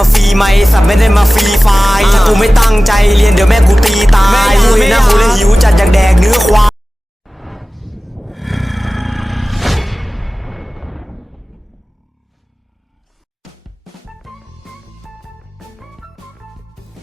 มาฟรีไหมสัตว์ไม่ได้มาฟรีไฟล์ถ้ากูไม่ตั้งใจเรียนเดี๋ยวแม่กูตีตายเว้ยนะกูเลยหิวจัดอยากแดกเนื้อควาย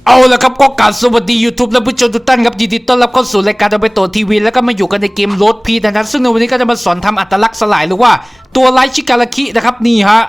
เอาละครับก็กรารสวัสดี YouTube และผู้ชมทุกท่านครับยินดีต้อนรับเข้าสู่รายการเอาไปโตทีวี แล้วก็มาอยู่กันในเกมโรดพีนะครับซึ่งในวันนี้ก็จะมาสอนทำอัตลักษณ์สลายหรือว่าตัวไลท์ชิการาคินะครับนี่ฮะ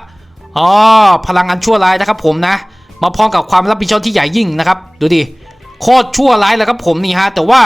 อ๋อพลังงานชั่วร้ายนะครับผมนะ มาพร้อมกับความรับผิดชอบที่ใหญ่ยิ่งนะครับดูดิโคตรชั่วร้ายเลยครับผมนี่ฮะแต่ว่า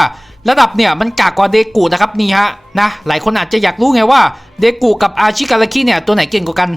ระดับเนี่ยมันกากกว่าเดกูนะครับนี่ฮะนะหลายคนอาจจะอยากรู้ไงว่าเดกูกับอาชิการาคิเนี่ยตัวไหนเก่งกว่ากัน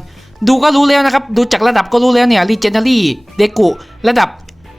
ดูก็รู้แล้วนะครับดูจากระดับก็รู้แล้วเนี่ยรีเจน a รี่เดกูระดับ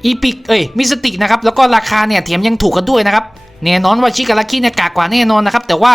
อีพิกเอ้ยมิสติกนะครับแล้วก็ราคาเนี่ยแถมยังถูกกันด้วยนะครับแน่นอนว่าชิการาคิเนี่ยกากกว่าแน่นอนนะครับแต่ว่า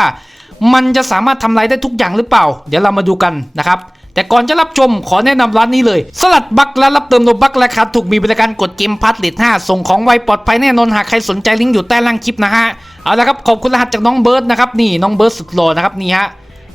มันจะสามารถทำลายได้ทุกอย่างหรือเปล่า เดี๋ยวเรามาดูกันนะครับ แต่ก่อนจะรับชมขอแนะนำร้านนี้เลย สลัดบัคและรับเติมโนบัคราคาถูกมีบริการกดเกมพัทเลท5ส่งของไวปลอดภัยแน่นอนหากใครสนใจลิงก์อยู่ใต้ล่างคลิปนะฮะเอาละครับขอบคุณรหัสจากน้องเบิร์ดนะครับนี่น้องเบิร์ดสุดหล่อนะครับนี่ฮะ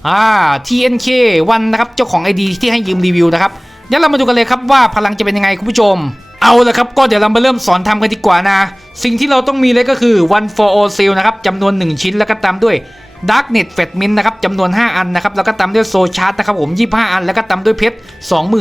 อ่า TNK วันนะครับเจ้าของ ID ที่ให้ยืมรีวิวนะครับเดี๋ยวเรามาดูกันเลยครับว่าพลังจะเป็นยังไงคุณผู้ชม เอาละครับก็เดี๋ยวเรามาเริ่มสอนทำกันดีกว่านะ สิ่งที่เราต้องมีเลยก็คือ one for all seal นะครับจำนวน 1 ชิ้นแล้วก็ตามด้วย darknet f e t mint นะครับจำนวน 5 อันนะครับแล้วก็ตามด้วยโซชาร์ตนะครับผม25 อัน แล้วก็ตามด้วยเพชร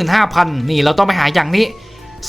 25,000 นี่เราต้องไปหาอย่างนี้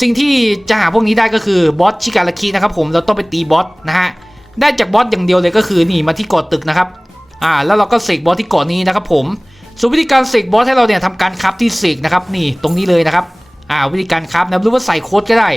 สิ่งที่จะหาพวกนี้ได้ก็คือบอสชิการาคินะครับผมเราต้องไปตีบอสนะฮะได้จากบอสอย่างเดียวเลยก็คือนี่มาที่เกาะตึกนะครับอ่าแล้วเราก็เสกบอสที่เกาะนี้นะครับผมส่วนวิธีการเสกบอสให้เราเนี่ยทำการคับที่เสกนะครับนี่ตรงนี้เลยนะครับอ่าวิธีการครับนะรือว่าใส่โค้ดก็ได้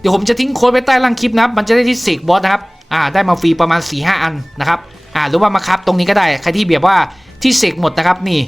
เดี๋ยวผมจะทิ้งโค้ดไว้ใต้ล่างคลิปนะครับมันจะได้ที่เสกบอสนะครับอ่าได้มาฟรีประมาณ4ีหอันนะครับ อ่าหรือว่ามาครับตรงนี้ก็ได้ใครที่แบบว่าที่เสกหมดนะครับนี่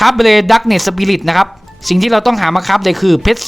ครับเลยดักเนสสปิริตนะครับสิ่งที่เราต้องหามาครับเลยคือเพชร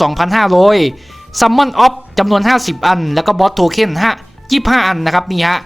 2,500ซัมมอนออฟจำนวน 50 อัน แล้วก็บอสโทเค็น5 25 อันนะครับนี่ฮะ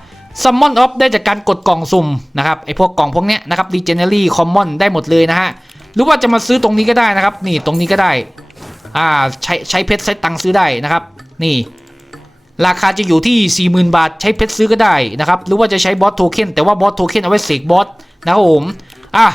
ซัมมอนออฟได้จากการกดกล่องสุ่มนะครับไอพวกกล่องพวกเนี้ยนะครับดีเจเนอรี่คอมมอนได้หมดเลยนะฮะหรือว่าจะมาซื้อตรงนี้ก็ได้นะครับ นี่ตรงนี้ก็ได้อ่าใช้ใช้เพชรใช้ตังค์ซื้อได้นะครับ นี่ ราคาจะอยู่ที่ 40,000 บาทใช้เพชรซื้อก็ได้นะครับ หรือว่าจะใช้บอสโทเค็นแต่ว่าบอสโทเค็นเอาไว้เสกบอสนะครับผมอะ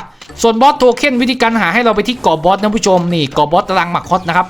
ส่วนบอสโทเค็นวิธีการหาให้เราไปที่เกาะบอสนะผู้ชมนี่เกาะบอสตารางหมักฮอตนะครับ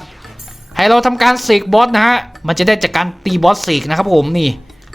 ให้เราทำการเสกบอสนะฮะมันจะได้จากการตีบอสเสกนะครับผมนี่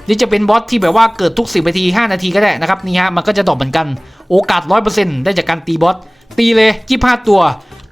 นี่จะเป็นบอสที่แบบว่าเกิดทุก 10นาที 5 นาทีก็ได้นะครับนี่ฮะมันก็จะดรอปเหมือนกันโอกาส 100%ได้จากการตีบอสตีเลย25ตัว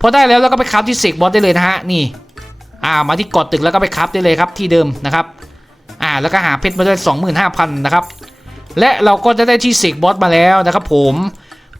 พอได้แล้วเราก็ไปคราฟที่เสกบอสได้เลยนะฮะนี่อ่ามาที่เกาะตึกแล้วก็ไปคราฟได้เลยครับที่เดิมนะครับ อ่าแล้วก็หาเพชรมาด้วย25,000นะครับและเราก็จะได้ที่เสกบอสมาแล้วนะครับ ผม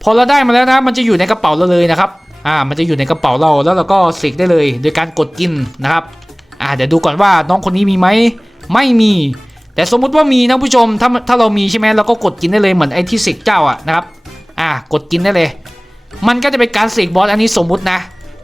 พอเราได้มาแล้วนะมันจะอยู่ในกระเป๋าเราเลยนะครับอ่ามันจะอยู่ในกระเป๋าเราแล้วเราก็เสกได้เลย โดยการกดกินนะครับอ่าเดี๋ยวดูก่อนว่าน้องคนนี้มีไหมไม่มี แต่สมมุติว่ามีนะผู้ชมถ้าถ้าเรามีใช่ไหมเราก็กดกินได้เลยเหมือนไอ้ที่เสกเจ้าอะนะครับอ่ากดกินได้เลย มันก็จะเป็นการเสกบอสอันนี้สมมุตินะ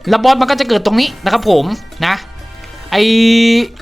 แล้วบอสมันก็จะเกิดตรงนี้นะครับผมนะ ไอ้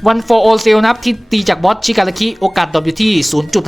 วันโฟโอเซลนะครับที่ตีจากบอสชิการาคิโอกาสตอบอยู่ที่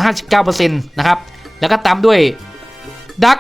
0.59%นะครับ แล้วก็ตามด้วยดัก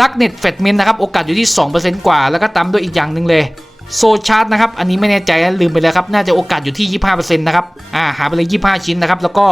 ดักเน็ตเฟดเมนนะครับ โอกาสอยู่ที่ 2%กว่า แล้วก็ตามด้วยอีกอย่างหนึ่งเลยโซชาร์ตนะครับ อันนี้ไม่แน่ใจลืมไปแล้วครับ น่าจะโอกาสอยู่ที่ 25%นะครับ อ่า หาไปเลย 25 ชิ้นนะครับ แล้วก็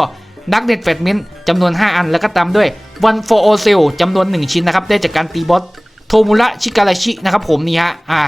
ดักเน็ตเฟดเมนจำนวน 5 อัน แล้วก็ตามด้วยวันโฟโอเซลจำนวน 1 ชิ้นนะครับ ได้จากการตีบอสโทมุระชิการาชินะครับผมนี่ฮะ อ่า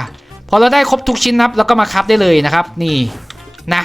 พอเราได้ครบทุกชิ้นนะครับ แล้วก็มาคับได้เลยนะครับ นี่ นะ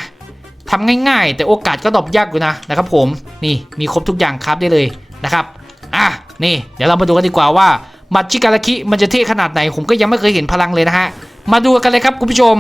ทำง่ายๆ แต่โอกาสก็ดรอปยากอยู่นะนะครับผมนี่มีครบทุกอย่างครับได้เลยนะครับอะนี่เดี๋ยวเรามาดูกันดีกว่าว่าบัตรชิการาคิมันจะเท่ขนาดไหนผมก็ยังไม่เคยเห็นพลังเลยนะฮะมาดูกันเลยครับคุณผู้ชม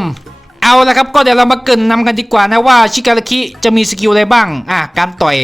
เอาละครับก็เดี๋ยวเรามาเกินนำกันดีกว่านะว่าชิการาคิจะมีสกิลอะไรบ้างอะการต่อย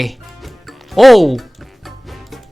โอ้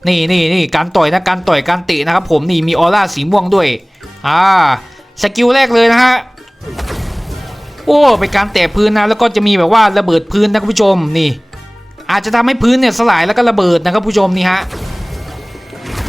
นี่นี่นี่การต่อยนะการต่อยการเตะนะครับผมนี่มีออร่าสีม่วงด้วยอ่าสกิลแรกเลยนะฮะ โอ้เป็นการแตะพื้นนะแล้วก็จะมีแบบว่าระเบิดพื้นนะคุณผู้ชมนี่ อาจจะทำให้พื้นเนี่ยสลายแล้วก็ระเบิดนะครับผู้ชมนี่ฮะ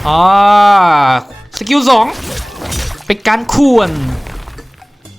อ๋อสกิลสองเป็นการข่วน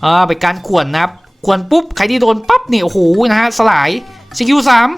อ่าเป็นการข่วนนะครับข่วนปุ๊บใครที่โดนปั๊บนี่โอ้โหนะฮะสลายสกิลสาม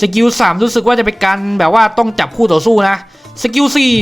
สกิลสามรู้สึกว่าจะเป็นการแบบว่าต้องจับคู่ต่อสู้นะสกิลสี่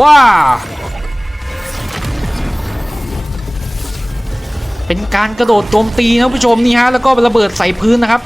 ว้า เป็นการกระโดดโจมตีนะผู้ชมนี่ฮะแล้วก็ระเบิดใส่พื้นนะครับ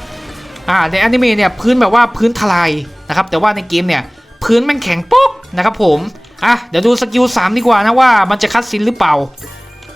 อ่าในอนิเมะเนี่ยพื้นแบบว่าพื้นทลายนะครับแต่ว่าในเกมเนี่ยพื้นแมันแข็งป๊อกนะครับผมอะเดี๋ยวดูสกิล3ดีกว่านะว่ามันจะคัดซินหรือเปล่า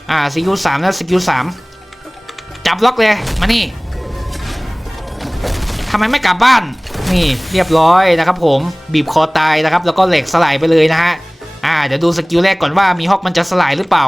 อ่าสกิล3นะสกิล3ใจจับล็อกเลยมานี่ทำไมไม่กลับบ้านนี่เรียบร้อยนะครับผมบีบคอตายนะครับแล้วก็เหล็กสลายไปเลยนะฮะอ่าเดี๋ยวดูสกิลแรกก่อนว่ามีฮอกมันจะสลายหรือเปล่า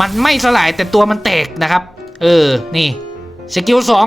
มันไม่สลายแต่ตัวมันแตกนะครับ เออ นี่สกิลสอง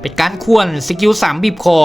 เป็นการควนสกิลสามบีบคอ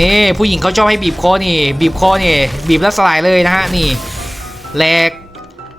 นี่ผู้หญิงเขาชอบให้บีบคอนี่ บีบคอนี่บีบแล้วสลายเลยนะฮะนี่แหลก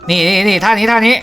นี่นี่นี่ท่านี้ท่านี้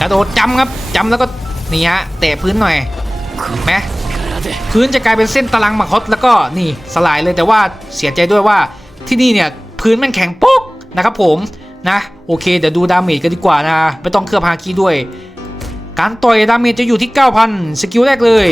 กระโดดจำครับจำแล้วก็นี่ฮะเตะพื้นหน่อยไหม พื้นจะกลายเป็นเส้นตารางหมักฮอตแล้วก็นี่สลายเลยแต่ว่าเสียใจด้วยว่าที่นี่เนี่ยพื้นมันแข็งโป๊กนะครับผมนะโอเคเดี๋ยวดูดาเมจกันดีกว่านะไม่ต้องเคลือบฮาคิด้วย การต่อยดาเมจจะอยู่ที่ 9,000 สกิลแรกเลย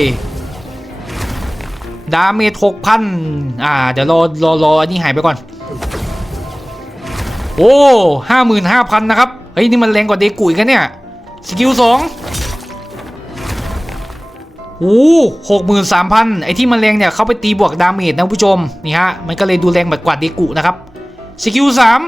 ดาเมจ6,000อ่าเดี๋ยวรอรอรออันนี้หายไปก่อน โอ้ห้าหมื่นห้าพันนะครับเฮ้ยนี่มันแรงกว่าเดกุอีกนเนี่ยสกิลสอง โอ้หกหมื่นสามพันไอที่มันแรงเนี่ยเขาไปตีบวกดาเมจนะผู้ชม นี่ฮะ มันก็เลยดูแรงแบบกว่าเดกุนะครับ สกิลสาม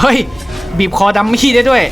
เฮ้ย บีบคอดัมมี่ได้ด้วย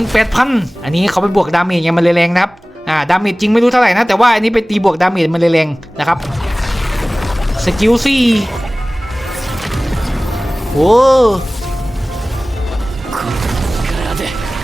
78,000อันนี้เขาไปบวกดาเมจยังมันเลยแรงนะครับ อ่า ดาเมจจริงไม่รู้เท่าไหร่นะ แต่ว่าอันนี้ไปตีบวกดาเมจมันเลยแรงนะครับ สกิลสี่โอ้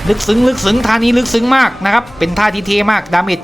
ลึกซึ้งลึกซึ้งท่านี้ลึกซึ้งมากนะครับ เป็นท่าที่เทมากดาเมจ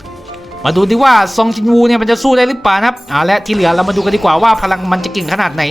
90,000มาดูดิว่าซองจินวูเนี่ยมันจะสู้ได้หรือเปล่านะครับอ่าและที่เหลือเรามาดูกันดีกว่าว่าพลังมันจะเก่งขนาดไหน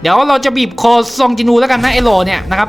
เดี๋ยวเราจะบีบคอซองจินวูแล้วกันนะไอโลเนี่ยนะครับ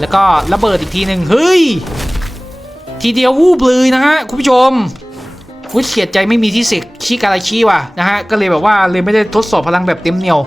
แล้วก็ระเบิดอีกทีหนึ่งเฮ้ยทีเดียววูบเลยนะฮะคุณผู้ชมฟุตเฉียใจไม่มีที่เสกชิการาชิว่ะนะฮะก็เลยแบบว่าเลยไม่ได้ทดสอบพลังแบบเต็มเหนียว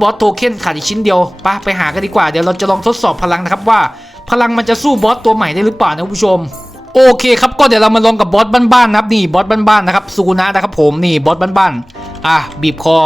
บอสโทเค็นขาดอีกชิ้นเดียวไปไปหากันดีกว่าเดี๋ยวเราจะลองทดสอบพลังนะครับว่า พลังมันจะสู้บอสตัวใหม่ได้หรือเปล่านะคุณผู้ชมโอเคครับก็เดี๋ยวเรามาลองกับบอสบ้านๆนะครับนี่บอสบ้านๆนะครับซูกุนะนะครับผมนี่บอสบ้านๆอะบีบคอ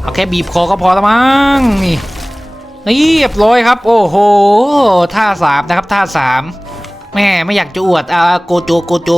เอาแค่บีบคอก็พอละมั้งนี่นี่เรียบร้อยครับ โอ้โหท่าสามนะครับท่าสามแม่ไม่อยากจะอวดอ่าโกโจโกโจ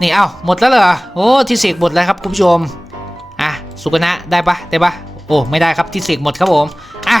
นี่เอ้าหมดแล้วเหรอโอ้ที่เสกหมดแล้วครับคุณผู้ชมอะสุกนะได้ปะได้ปะ อ้ไม่ได้ครับที่เสกหมดครับผมอะ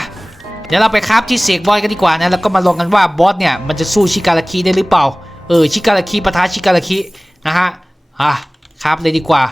เดี๋ยวเราไปคราฟที่เสกบอสกันดีกว่านะแล้วก็มาลองกันว่าบอสเนี่ยมันจะสู้ชิการาคิได้หรือเปล่าเออชิการาคิปะทะชิการาคินะฮะอะคราฟเลยดีกว่า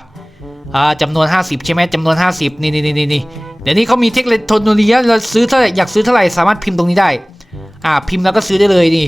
อ่าจำนวน 50 ใช่ไหมจำนวน 50 นี่นี่นี่นี่เดี๋ยวนี้เขามีเทคโนโลยีเราซื้อเท่าไหร่อยากซื้อเท่าไหร่สามารถพิมพ์ตรงนี้ได้อ่าพิมพ์แล้วก็ซื้อได้เลยนี่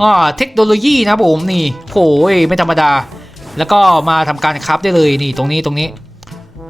อ่าเทคโนโลยีนะผมนี่โอ้ยไม่ธรรมดา แล้วก็มาทำการครับได้เลยนี่ตรงนี้ตรงนี้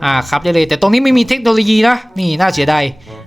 อ่าครับได้เลย แต่ตรงนี้ไม่มีเทคโนโลยีนะนี่น่าเสียดาย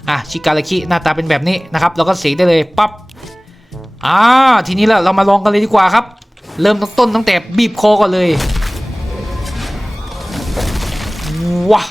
อะชิการาคิหน้าตาเป็นแบบนี้นะครับแล้วก็เสกได้เลยปั๊บอ่าทีนี้แล้วเรามาลองกันเลยดีกว่าครับ เริ่มต้นต้นตั้งแต่บีบคอก่อนเลยว้า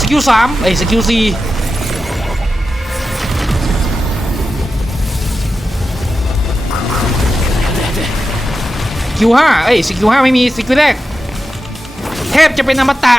สกิลสามไอ้สกิลสี่สกิลห้าเอ้ยสกิลห้าไม่มีสกิลแรก เทพจะเป็นอมตะ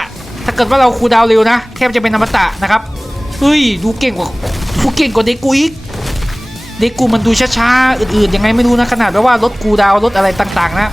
ถ้าเกิดว่าเราคูดาวเร็วนะเทพจะเป็นอมตะนะครับเฮ้ยดูเก่งกว่าดูเก่งกว่าเดกูอีกเดกูมันดูช้าๆอื่นๆยังไงไม่รู้นะขนาดแบบว่าลดคูดาวน์ลดอะไรต่างๆ นะ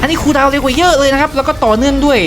อันนี้คูดาวเร็วกว่าเยอะเลยนะครับแล้วก็ต่อเนื่องด้วย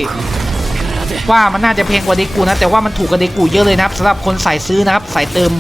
ว่ามันน่าจะเพงกว่าเดกูนะ แต่ว่ามันถูกกว่าเดกูเยอะเลยนะครับสำหรับคนใส่ซื้อนะครับใส่เติม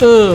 เออ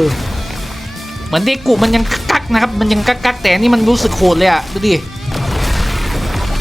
เหมือนเดกูมันยังกักนะครับมันยังกักกักแต่นี่มันรู้สึกโหดเลยอะดูดิ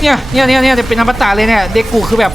เนี่ยเนี่ยเนี่ยเนี่ยจะเป็นอมตะเลยเนี่ยเดกูคือแบบ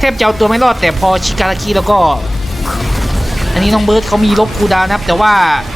แทบจะเอาตัวไม่รอด แต่พอชิการาคิแล้วก็ อันนี้น้องเบิร์ดเขามีลบคูดาวนะครับ แต่ว่า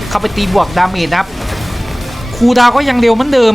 เขาไปตีบวกดาเมจนะครับคูดาวก็ยังเร็วเหมือนเดิม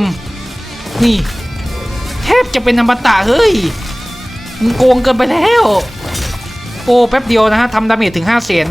นี่ แทบจะเป็นอมตะเฮ้ยมึงโกงเกินไปแล้ว โอ้แป๊บเดียวนะฮะทำดาเมจถึง5เซน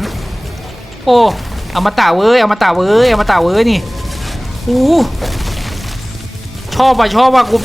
โอ้เอามาตาเว้ยเอามาตาเว้ยเอามาตาเว้ยนี่อู้ชอบว่ะชอบว่ะกู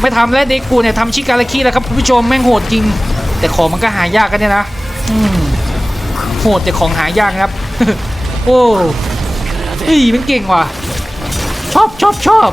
ไม่ทำแล้วเด็กกูเนี่ยทำชิการาคิแล้วครับคุณผู้ชมแม่งโหดจริง แต่ของมันก็หายากกันเนี่ยนะอืมโหดแต่ของหายากนะครับ โอ้เฮ้ยมันเก่งว่ะ ชอบชอบชอบ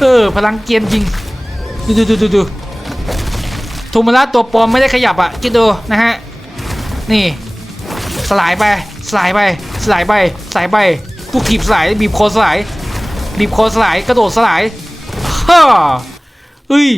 เออ พลังเกียนจริง ดูดูดูดูดูทูมาระตัวปลอมไม่ได้ขยับอะคิดดูนะฮะ นี่ สลายไป สลายไป สลายไปสลายไปทุกขีบสลาย บีบคอสลาย บีบคอสลาย กระโดดสลายฮ่าเฮ้ย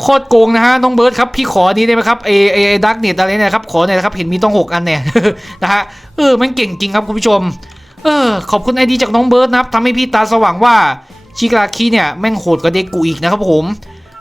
โคตรโกงนะฮะน้องเบิร์ดครับพี่ขอนี้ได้ไหมครับเอเอดักเน็ตอะไรเนี่ยครับขอหน่อยนะครับเห็นมีต้องหกอันเนี่ยนะฮะเออมันเก่งจริงครับคุณผู้ชมเออขอบคุณไอดีจากน้องเบิร์ดนะครับทำให้พี่ตาสว่างว่าชิกาคิเนี่ยแม่งโหดกว่าเด็กกูอีกนะครับผม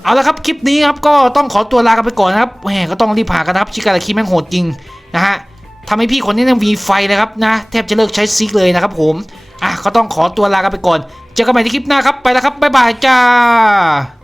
เอาละครับคลิปนี้ครับก็ต้องขอตัวลากันไปก่อนนะครับแหมก็ต้องรีบผ่ากันนะครับชิกาคิแม่งโหดจริงนะฮะทำให้พี่คนนี้ยังมีไฟเลยครับนะแทบจะเลิกใช้ซิกเลยนะครับผมอะก็ต้องขอตัวลากันไปก่อนเจอกันใหม่ในคลิปหน้าครับไปแล้วครับบ๊ายบายจ้า